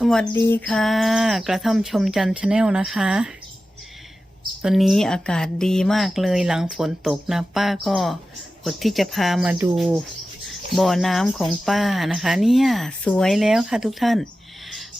สวัสดีค่ะ กระท่อมชมจันชาแนลนะคะ ตอนนี้อากาศดีมากเลยหลังฝนตกนะ ป้าก็กดที่จะพามาดูบ่อน้ำของป้านะคะ เนี่ย สวยแล้วค่ะทุกท่าน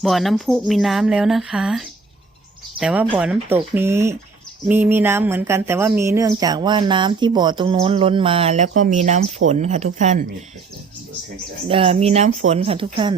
บ่อน้ำพุมีน้ำแล้วนะคะ แต่ว่าบ่อน้ำตกนี้มีมีน้ำเหมือนกัน แต่ว่ามีเนื่องจากว่าน้ำที่บ่อตรงโน้นล้นมา แล้วก็มีน้ำฝนค่ะทุกท่านเอ่อมีน้ำฝนค่ะทุกท่าน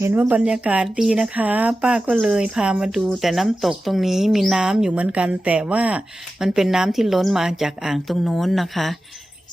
เห็นว่าบรรยากาศดีนะคะ ป้าก็เลยพามาดูแต่น้ำตกตรงนี้มีน้ำอยู่เหมือนกัน แต่ว่ามันเป็นน้ำที่ล้นมาจากอ่างตรงโน้นนะคะ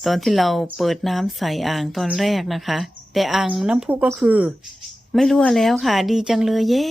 ตอนที่เราเปิดน้ำใส่อ่างตอนแรกนะคะ แต่อ่างน้ำพุก็คือ ไม่รั่วแล้วค่ะ ดีจังเลยเย่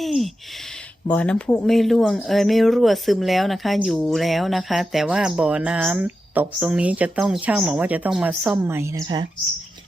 บ่อน้ำพุไม่ร่วงเอยไม่รั่วซึมแล้วนะคะ อยู่แล้วนะคะ แต่ว่าบ่อน้ำตกตรงนี้จะต้องช่างบอกว่าจะต้องมาซ่อมใหม่นะคะ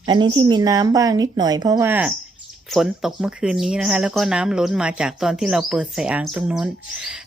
อันนี้ที่มีน้ำบ้างนิดหน่อยเพราะว่า ฝนตกเมื่อคืนนี้นะคะ แล้วก็น้ำล้นมาจากตอนที่เราเปิดใส่อ่างตรงนู้น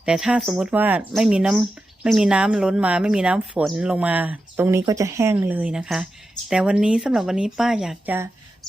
แต่ถ้าสมมุติว่าไม่มีน้ำไม่มีน้ำล้นมา ไม่มีน้ำฝนลงมา ตรงนี้ก็จะแห้งเลยนะคะ แต่วันนี้สำหรับวันนี้ป้าอยากจะ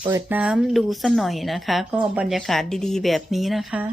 เปิดน้ำดูสัหน่อยนะคะ ก็บรรยากาศดีๆ แบบนี้นะคะ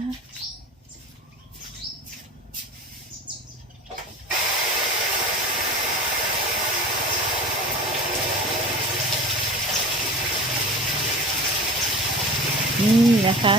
นี่นะคะ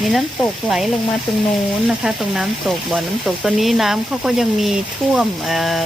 มีน้ำตกไหลลงมาตรงโน้นนะคะ ตรงน้ำตกบ่อน้ำตกตอนนี้น้ำเขาก็ยังมีท่วมเอ่อ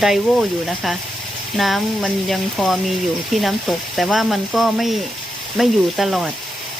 ไดโวอยู่นะคะ น้ำมันยังพอมีอยู่ที่น้ำตก แต่ว่ามันก็ไม่ไม่อยู่ตลอด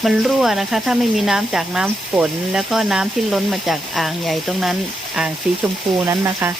มันรั่วนะคะ ถ้าไม่มีน้ำจากน้ำฝน แล้วก็น้ำที่ล้นมาจากอ่างใหญ่ตรงนั้น อ่างสีชมพูนั้นนะคะ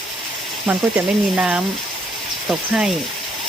มันก็จะไม่มีน้ำตกให้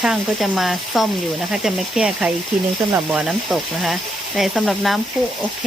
ช่างก็จะมาซ่อมอยู่นะคะ จะมาแก้ไขอีกทีนึงสำหรับบ่อน้ำตกนะคะ แต่สำหรับน้ำพุโอเค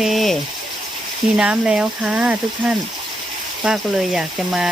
มีน้ำแล้วค่ะ ทุกท่าน ป้าก็เลยอยากจะมา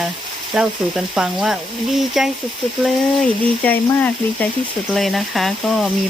เล่าสู่กันฟังว่า ดีใจสุดๆเลย ดีใจมากดีใจที่สุดเลยนะคะ ก็มี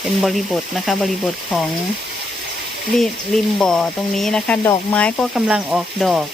เป็นบริบทนะคะ บริบทของริริมบ่อตรงนี้นะคะ ดอกไม้ก็กำลังออกดอก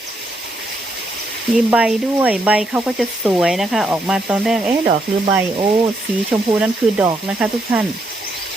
มีใบด้วยใบเขาก็จะสวยนะคะ ออกมาตอนแรกเอ๊ะดอกหรือใบโอ้สีชมพูนั่นคือดอกนะคะ ทุกท่าน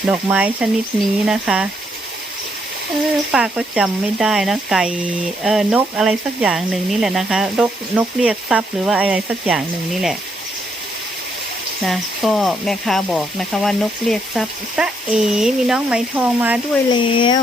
ดอกไม้ชนิดนี้นะคะ เออป้าก็จำไม่ได้นะไก่เออนกอะไรสักอย่างหนึ่งนี่แหละนะคะนกนกเรียกทรัพย์หรือว่าอะไรสักอย่างหนึ่งนี่แหละนะก็แม่ค้าบอกนะคะว่านกเรียกทรัพย์ตะเอ๋มีน้องไหมทองมาด้วยแล้ว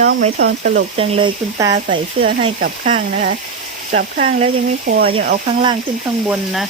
น้องไหมทองตลกจังเลยคุณตาใส่เสื้อให้กลับข้างนะคะกลับข้างแล้วยังไม่พอยังเอาข้างล่างขึ้นข้างบนนะ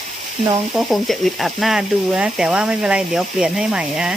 น้องก็คงจะอึดอัดหน้าดูนะแต่ว่าไม่เป็นไรเดี๋ยวเปลี่ยนให้ใหม่นะ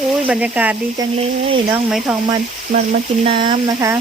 อุ้ยบรรยากาศดีจังเลย น้องไหมทองมามามากินน้ำนะคะ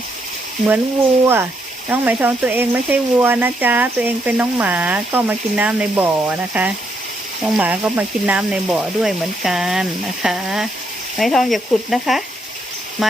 เหมือนวัว น้องไหมทองตัวเองไม่ใช่วัวนะจ๊ะตัวเองเป็นน้องหมาก็มากินน้ำในบ่อนะคะ น้องหมาก็มากินน้ำในบ่อด้วยเหมือนกันนะคะ ไหมทองอย่าขุดนะคะ ไหม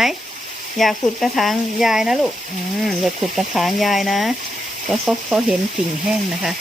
อย่าขุดกระถางยายนะลูกอืมอย่าขุดกระถางยายนะเพราะเขาเขาเห็นกิ่งแห้งนะคะ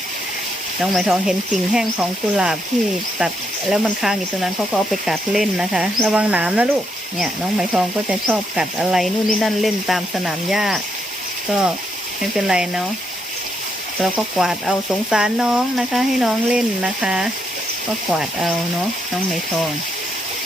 น้องไหมทองเห็นกิ่งแห้งของกุหลาบที่ตัดแล้วมันค้างอยู่ตรงนั้นเขาก็เอาไปกัดเล่นนะคะ ระวังหนามนะลูกเนี่ยน้องไหมทองก็จะชอบกัดอะไรนู่นนี่นั่นเล่นตามสนามหญ้า ก็ไม่เป็นไรเนาะเราก็กวาดเอาสงสารน้องนะคะ ให้น้องเล่นนะคะ ก็กวาดเอาเนาะน้องไหมทอง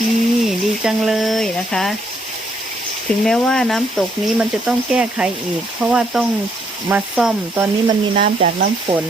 นี่ดีจังเลยนะคะ ถึงแม้ว่าน้ำตกนี้มันจะต้องแก้ไขอีก เพราะว่าต้องมาซ่อมตอนนี้มันมีน้ำจากน้ำฝน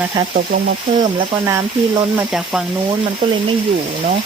นะคะ ตกลงมาเพิ่มแล้วก็น้ำที่ล้นมาจากฝั่งนู้นมันก็เลยไม่อยู่เนาะ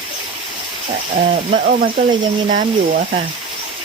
เอ่อมันโอ้มันก็เลยยังมีน้ำอยู่อะค่ะ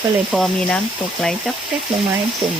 ก็เลยพอมีน้ำตกไหลจับแจ๊กลงมาให้ตุ่ม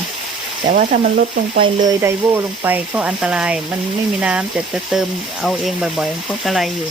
แต่ว่าถ้ามันลดลงไปเลยไดโวลงไปก็อันตราย มันไม่มีน้ำจะจะเติมเอาเองบ่อยๆมันก็กระไรอยู่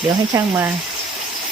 เดี๋ยวให้ช่างมา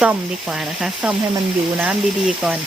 ซ่อมดีกว่านะคะ ซ่อมให้มันอยู่น้ำดีๆก่อน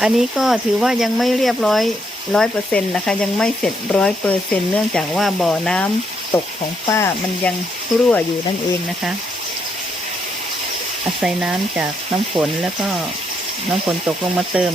อันนี้ก็ถือว่ายังไม่เรียบร้อยร้อยเปอร์เซ็นต์นะคะ ยังไม่เสร็จร้อยเปอร์เซ็นต์เนื่องจากว่าบ่อน้ำ ตกของป้ามันยังรั่วอยู่นั่นเองนะคะ อาศัยน้ำจากน้ำฝนแล้วก็น้ำฝนตกลงมาเติม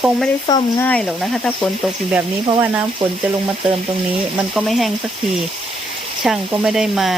คงไม่ได้ซ่อมง่ายหรอกนะคะ ถ้าฝนตกอยู่แบบนี้เพราะว่าน้ำฝนจะลงมาเติมตรงนี้ มันก็ไม่แห้งสักที ช่างก็ไม่ได้มา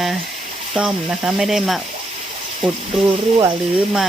ซ่อมนะคะ ไม่ได้มาอุดรูรั่วหรือมา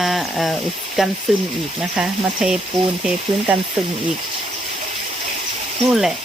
อุดกันซึมอีกนะคะ มาเทปูนเทพื้นกันซึมอีกนู่นแหละ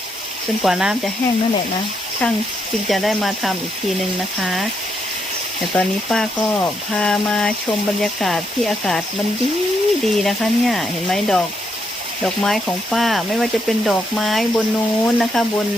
จนกว่าน้ำจะแห้งนั่นแหละนะ ช่างจึงจะได้มาทำอีกทีหนึ่งนะคะ แต่ตอนนี้ป้าก็พามาชมบรรยากาศที่อากาศมันดีดีนะคะ เนี่ยเห็นไหมดอกดอกไม้ของป้าไม่ว่าจะเป็นดอกไม้บนโน้นนะคะ บน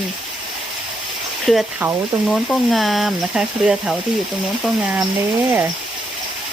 เครือเถาตรงโน้นก็งามนะคะ เครือเถาที่อยู่ตรงโน้นก็งามเลย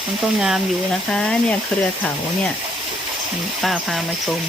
มันก็งามอยู่นะคะ เนี่ยเครือเถาเนี่ยป้าพามาชม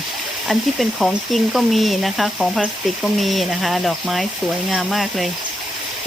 อันที่เป็นของจริงก็มีนะคะ ของพลาสติกก็มีนะคะ ดอกไม้สวยงามมากเลย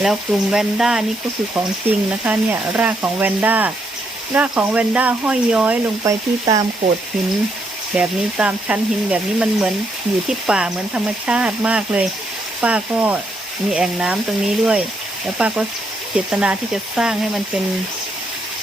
แล้วกลุ่มแวนด้านี่ก็คือของจริงนะคะ เนี่ยรากของแวนด้ารากของแวนด้าห้อยย้อยลงไปที่ตามโขดหิน แบบนี้ตามชั้นหินแบบนี้มันเหมือนอยู่ที่ป่าเหมือนธรรมชาติมากเลย ป้าก็มีแอ่งน้ำตรงนี้ด้วย แล้วป้าก็เจตนาที่จะสร้างให้มันเป็น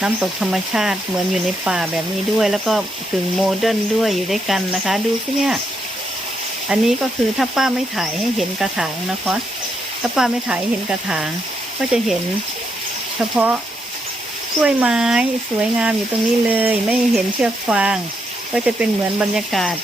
น้ำตกธรรมชาติเหมือนอยู่ในป่าแบบนี้ด้วย แล้วก็กึ่งโมเดิร์นด้วยอยู่ด้วยกันนะคะ ดูสิเนี่ย อันนี้ก็คือถ้าป้าไม่ถ่ายให้เห็นกระถางนะคะ ถ้าป้าไม่ถ่ายหเห็นกระถาง ก็จะเห็นเฉพาะกล้วยไม้สวยงามอยู่ตรงนี้เลย ไม่เห็นเชือกฟาง ก็จะเป็นเหมือนบรรยากาศ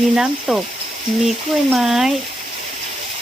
มีน้ำตก มีกล้วยไม้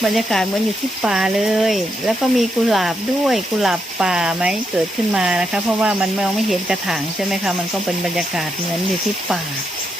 บรรยากาศเหมือนอยู่ที่ป่าเลย แล้วก็มีกุหลาบด้วยกุหลาบป่าไหมเกิดขึ้นมานะคะ เพราะว่ามันมองไม่เห็นกระถางใช่ไหมคะมันก็เป็นบรรยากาศเหมือนอยู่ที่ป่า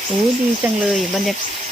โอ้ดีจังเลยบรรยากาศ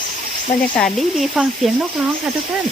บรรยากาศดีดีฟังเสียงนกร้องค่ะทุกท่าน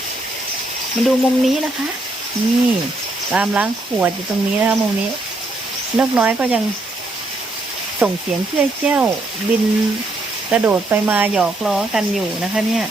มาดูมุมนี้นะคะ นี่ตามล้างขวดอยู่ตรงนี้นะคะมุมนี้ นกน้อยก็ยังส่งเสียงเพื่อเจ้าบินกระโดดไปมาหยอกล้อกันอยู่นะคะ เนี่ย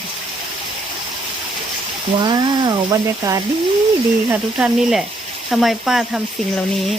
ว้าวบรรยากาศดีดีค่ะทุกท่านนี่แหละทำไมป้าทำสิ่งเหล่านี้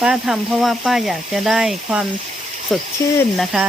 ป้าทำเพราะว่าป้าอยากจะได้ความสดชื่นนะคะ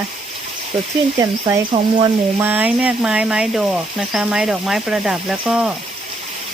สดชื่นแจ่มใสของมวลหมู่ไม้แมกไม้ไม้ดอกนะคะ ไม้ดอกไม้ประดับแล้วก็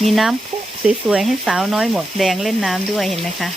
มีน้ำพุสวยๆให้สาวน้อยหมวกแดงเล่นน้ำด้วยเห็นไหมคะ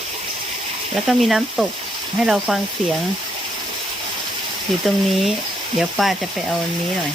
แล้วก็มีน้ำตกให้เราฟังเสียง อยู่ตรงนี้ เดี๋ยวป้าจะไปเอาอันนี้หน่อย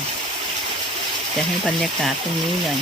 จะให้บรรยากาศตรงนี้หน่อย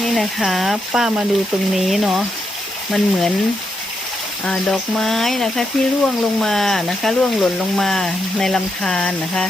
นี่นะคะ ป้ามาดูตรงนี้เนาะมันเหมือน อดอกไม้นะคะที่ร่วงลงมานะคะร่วงหล่นลงมาในลำธารนะคะ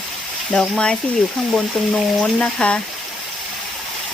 ดอกไม้ที่อยู่ข้างบนตรงโน้นนะคะ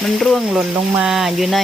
มันร่วงหล่นลงมาอยู่ใน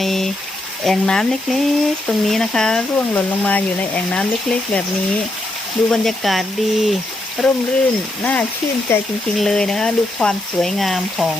แอ่งน้ำเล็กๆ ตรงนี้นะคะ ร่วงหล่นลงมาอยู่ในแอ่งน้ำเล็กๆ แบบนี้ ดูบรรยากาศดี ร่มรื่นน่าชื่นใจจริงๆเลยนะคะ ดูความสวยงามของ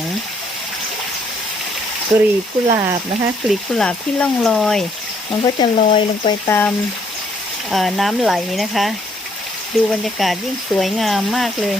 กลีบกุหลาบนะคะกลีบกุหลาบที่ล่องลอย มันก็จะลอยลงไปตาม น้ำไหลนะคะ ดูบรรยากาศยิ่งสวยงามมากเลย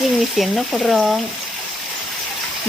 ยิ่งมีเสียงนกร้อง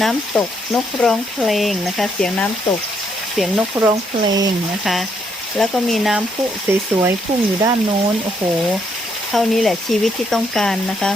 น้ำตกนกร้องเพลงนะคะ เสียงน้ำตกเสียงนกร้องเพลงนะคะ แล้วก็มีน้ำพุสวยๆพุ่งอยู่ด้านโน้นโอ้โห เท่านี้แหละชีวิตที่ต้องการนะคะ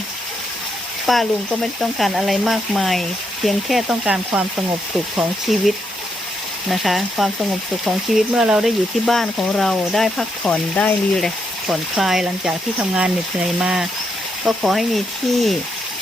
ป้าลุงก็ไม่ต้องการอะไรมากมาย เพียงแค่ต้องการความสงบสุขของชีวิต นะคะ ความสงบสุขของชีวิตเมื่อเราได้อยู่ที่บ้านของเราได้พักผ่อนได้รีแลกซ์ผ่อนคลายหลังจากที่ทำงานเหน็ดเหนื่อยมา ก็ขอให้มีที่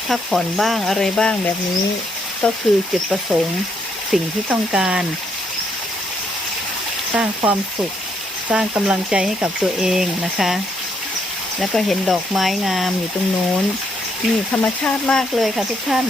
พักผ่อนบ้างอะไรบ้างแบบนี้ ก็คือจุดประสงค์สิ่งที่ต้องการ สร้างความสุข สร้างกำลังใจให้กับตัวเองนะคะ แล้วก็เห็นดอกไม้งามอยู่ตรงโน้นนี่ธรรมชาติมากเลยค่ะทุกท่าน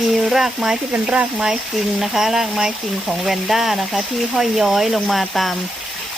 มีรากไม้ที่เป็นรากไม้จริงนะคะ รากไม้จริงของแวนด้านะคะ ที่ห้อยย้อยลงมาตาม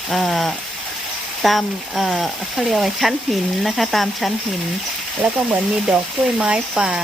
เอ่อตามเอ่อเขาเรียกว่าชั้นหินนะคะ ตามชั้นหิน แล้วก็เหมือนมีดอกกล้วยไม้ป่า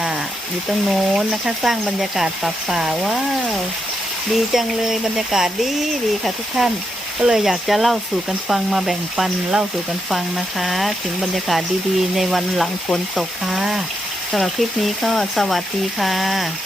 อยู่ตรงโน้นนะคะ สร้างบรรยากาศป่าป่าว้าวดีจังเลยบรรยากาศดีดีค่ะทุกท่าน ก็เลยอยากจะเล่าสู่กันฟังมาแบ่งปันเล่าสู่กันฟังนะคะ ถึงบรรยากาศดีๆ ในวันหลังฝนตกค่ะสำหรับคลิปนี้ก็สวัสดีค่ะ